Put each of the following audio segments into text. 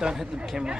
Don't hit the camera.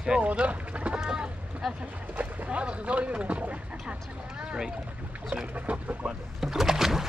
Okay, three, two, one.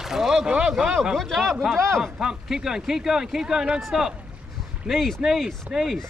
Go, go, Pump, go. pump, Good job, pump, good pump, job. Pump, pump. Keep going, keep going, keep going. Don't stop. Knees, knees, knees.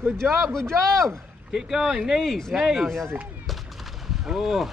Good job, good job. Keep going. Knees, Yeah, knees. it. Oh,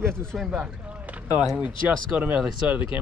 You have to swim back. oh, I think we just got him out of the side of the camera.